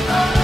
oh, oh.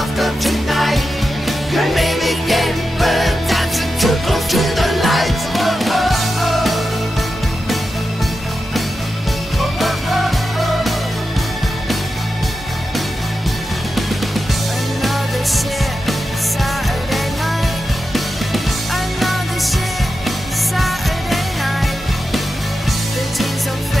some